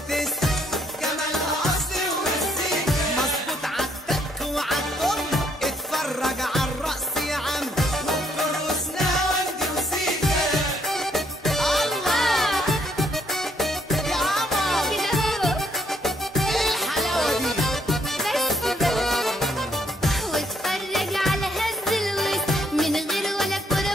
this